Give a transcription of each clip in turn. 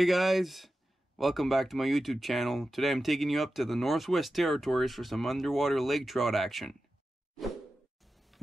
Hey guys, welcome back to my YouTube channel. Today I'm taking you up to the Northwest Territories for some underwater lake trout action.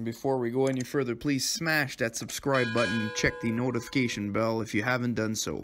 Before we go any further, please smash that subscribe button and check the notification bell if you haven't done so.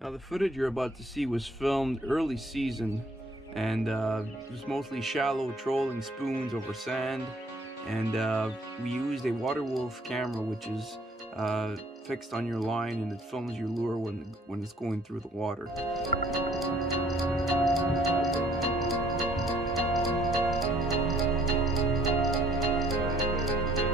Now the footage you're about to see was filmed early season and uh, it was mostly shallow trolling spoons over sand and uh, we used a water wolf camera which is uh, fixed on your line and it films your lure when, when it's going through the water.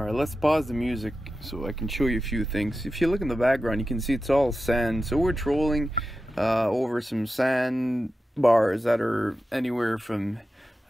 Alright, let's pause the music so I can show you a few things. If you look in the background, you can see it's all sand. So we're trolling uh, over some sand bars that are anywhere from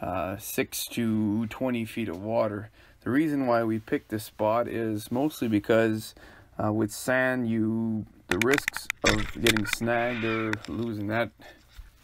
uh, 6 to 20 feet of water. The reason why we picked this spot is mostly because uh, with sand, you the risks of getting snagged or losing that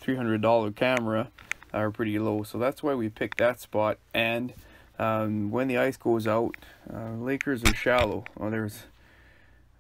$300 camera are pretty low. So that's why we picked that spot. And um, when the ice goes out, uh, lakers are shallow. Well, there's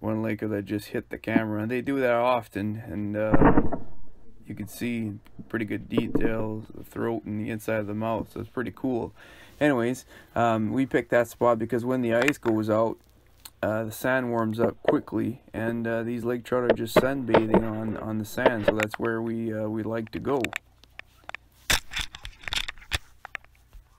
one laker that just hit the camera, and they do that often, and uh, you can see pretty good details, the throat and the inside of the mouth, so it's pretty cool. Anyways, um, we picked that spot because when the ice goes out, uh, the sand warms up quickly, and uh, these lake trout are just sunbathing on on the sand, so that's where we uh, we like to go.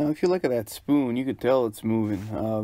Now, if you look at that spoon, you could tell it's moving. Uh,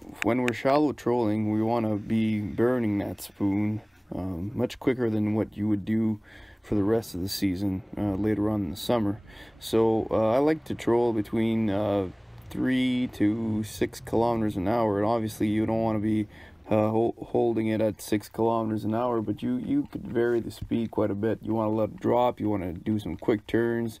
when we're shallow trolling, we want to be burning that spoon um, much quicker than what you would do for the rest of the season uh, later on in the summer. So uh, I like to troll between uh, three to six kilometers an hour, and obviously you don't want to be uh, ho holding it at six kilometers an hour, but you you could vary the speed quite a bit. You want to let it drop. You want to do some quick turns,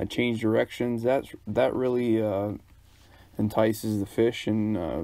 uh, change directions. That's that really uh, entices the fish and uh,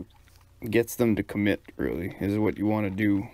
gets them to commit. Really, is what you want to do.